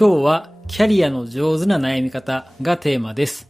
今日はキャリアの上手な悩み方がテーマです。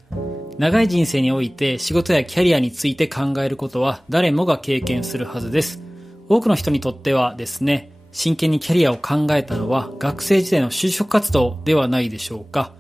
長い人生において仕事やキャリアについて考えることは誰もが経験するはずです。多くの人にとってはですね、真剣にキャリアを考えたのは学生時代の就職活動ではないでしょうか。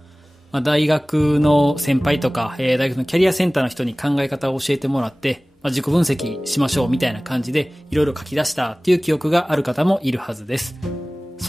まあ、大学の先輩とか、えー、大学のキャリアセンターの人に考え方を教えてもらって、まあ、自己分析しましょうみたいな感じでいろいろ書き出したっていう記憶がある方もいるはずです。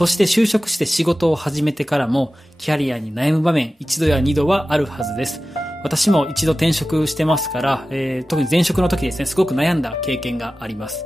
そして就職して仕事を始めてからもキャリアに悩む場面一度や二度はあるはずです。私も一度転職してますから、えー、特に前職の時ですね、すごく悩んだ経験があります。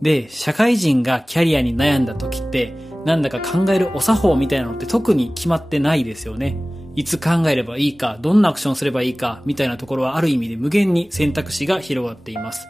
で、社会人がキャリアに悩んだ時って、なんだか考えるお作法みたいなのって特に決まってないですよね。いつ考えればいいか、どんなアクションすればいいか、みたいなところはある意味で無限に選択肢が広がっています。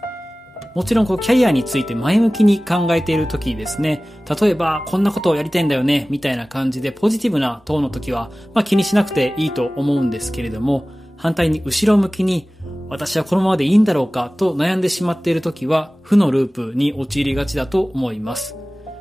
もちろんこうキャリアについて前向きに考えている時ですね、例えばこんなことをやりたいんだよね、みたいな感じでポジティブな等の時は、まあ気にしなくていいと思うんですけれども、反対に後ろ向きに、私はこのままでいいんだろうかと悩んでしまっている時は、負のループに陥りがちだと思います。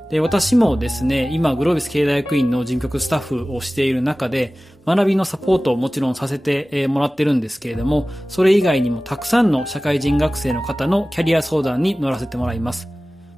で、私もですね、今、グロービス経済学院の人局スタッフをしている中で、学びのサポートをもちろんさせてもらってるんですけれども、それ以外にもたくさんの社会人学生の方のキャリア相談に乗らせてもらいます。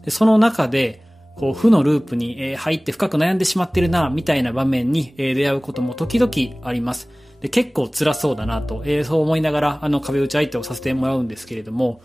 で、その中で、こう、負のループに入って深く悩んでしまってるな、みたいな場面に出会うことも時々あります。で、結構辛そうだなと、そう思いながら、あの、壁打ち相手をさせてもらうんですけれども、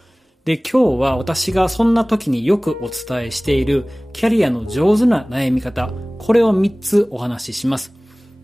で、今日は私がそんな時によくお伝えしているキャリアの上手な悩み方、これを3つお話しします。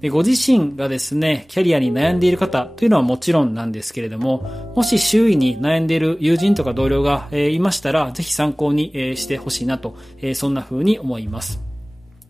でご自身がですね、キャリアに悩んでいる方というのはもちろんなんですけれども、もし周囲に悩んでいる友人とか同僚が、え、いましたら、ぜひ参考に、え、してほしいなと、え、そんな風に思います。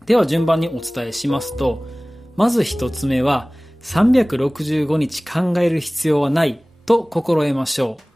では順番にお伝えしますと、まず1つ目は、365日考える必要はないと心得ましょう。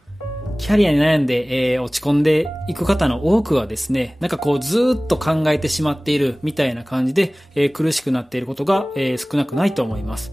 キャリアに悩んで、えー、落ち込んでいく方の多くはですね、なんかこうずっと考えてしまっているみたいな感じで、えー、苦しくなっていることが、えー、少なくないと思います。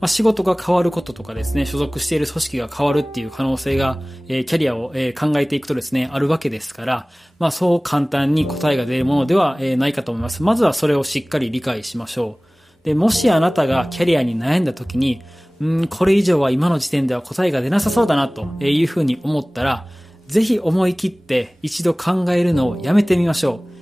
まあ、仕事が変わることとかですね、所属している組織が変わるっていう可能性が、えー、キャリアを、えー、考えていくとですね、あるわけですから、まあそう簡単に答えが出るものでは、えー、ないかと思います。まずはそれをしっかり理解しましょう。で、もしあなたがキャリアに悩んだ時に、うん、これ以上は今の時点では答えが出なさそうだなというふうに思ったら、ぜひ思い切って一度考えるのをやめてみましょう。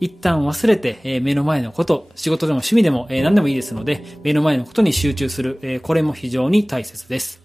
一旦忘れて、え、目の前のこと、仕事でも趣味でも、え、何でもいいですので、目の前のことに集中する、え、これも非常に大切です。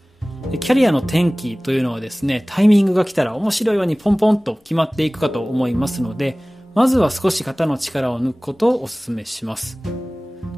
キャリアの転機というのはですね、タイミングが来たら面白いようにポンポンと決まっていくかと思いますので、まずは少し肩の力を抜くことをお勧めします。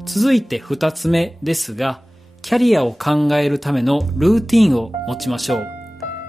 続いて二つ目ですが、キャリアを考えるためのルーティンを持ちましょう。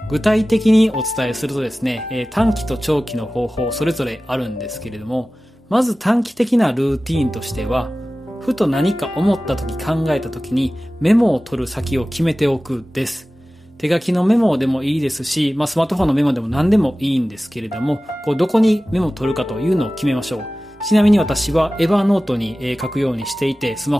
具体的にお伝えするとですね、え短期と長期の方法それぞれあるんですけれども、まず短期的なルーティンとしては、ふと何か思った時考えた時にメモを取る先を決めておくです。手書きのメモでもいいですし、まあ、スマートフォンのメモでも何でもいいんですけれども、こうどこにメモを取るかというのを決めましょう。ちなみに私はエヴァノートに書くようにしていて、スマ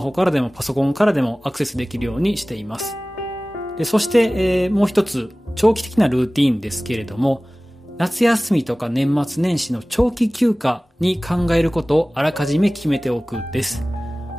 ホからでもパソコンからでもアクセスできるようにしています。でそして、えー、もう一つ、長期的なルーティンですけれども、夏休みとか年末年始の長期休暇に考えることをあらかじめ決めておくです。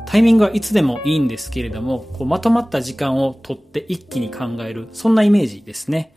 タイミングはいつでもいいんですけれども、こうまとまった時間をとって一気に考える、そんなイメージですね。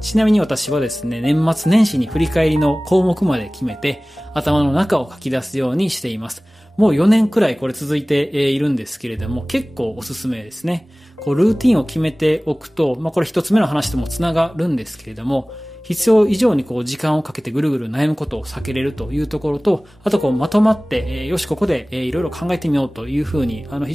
ちなみに私はですね、年末年始に振り返りの項目まで決めて、頭の中を書き出すようにしています。もう4年くらいこれ続いているんですけれども、結構おすすめですね。こう、ルーティンを決めておくと、まあこれ一つ目の話ともつながるんですけれども、必要以上にこう時間をかけてぐるぐる悩むことを避けれるというところと、あとこうまとまって、えー、よし、ここで、えー、いろいろ考えてみようというふうに、あの非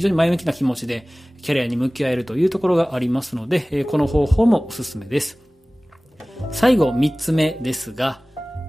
常に前向きな気持ちでキャリアに向き合えるというところがありますので、えー、この方法もおすすめです。最後3つ目ですが、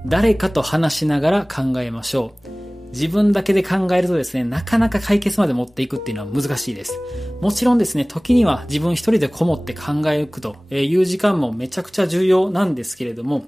誰かと話しながら考えましょう。自分だけで考えるとですね、なかなか解決まで持っていくっていうのは難しいです。もちろんですね、時には自分一人でこもって考え抜くという時間もめちゃくちゃ重要なんですけれども、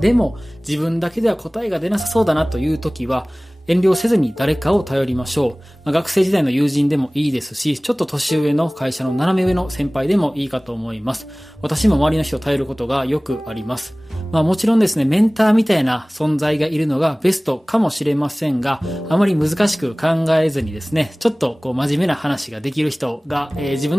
でも自分だけでは答えが出なさそうだなという時は、遠慮せずに誰かを頼りましょう。まあ、学生時代の友人でもいいですし、ちょっと年上の会社の斜め上の先輩でもいいかと思います。私も周りの人を頼ることがよくあります。まあもちろんですね、メンターみたいな存在がいるのがベストかもしれませんが、あまり難しく考えずにですね、ちょっとこう真面目な話ができる人が、えー、自分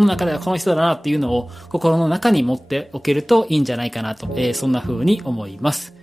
の中ではこの人だなっていうのを心の中に持っておけるといいんじゃないかなと、えー、そんな風に思います。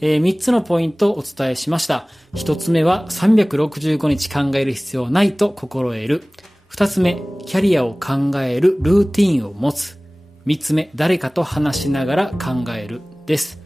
えー、3つのポイントをお伝えしました。1つ目は365日考える必要ないと心得る。2つ目、キャリアを考えるルーティンを持つ。3つ目、誰かと話しながら考える。です。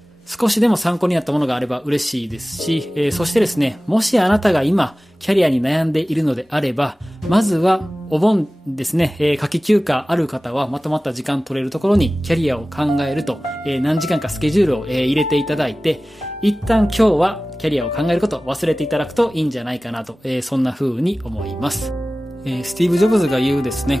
少しでも参考になったものがあれば嬉しいですし、えー、そしてですね、もしあなたが今、キャリアに悩んでいるのであれば、まずは、お盆ですね、えー、夏季休暇ある方はまとまった時間取れるところにキャリアを考えると、えー、何時間かスケジュールを、えー、入れていただいて、一旦今日はキャリアを考えることを忘れていただくといいんじゃないかなと、えー、そんな風に思います。え、スティーブ・ジョブズが言うですね、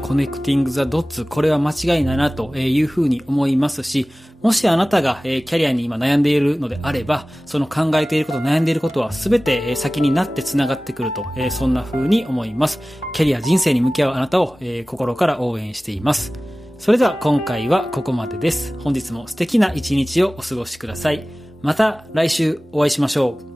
connecting the dots、これは間違いないなというふうに思いますし、もしあなたが、え、キャリアに今悩んでいるのであれば、その考えていること、悩んでいることは全て、え、先になって繋がってくると、え、そんな風に思います。キャリア人生に向き合うあなたを、え、心から応援しています。それでは今回はここまでです。本日も素敵な一日をお過ごしください。また来週お会いしましょう。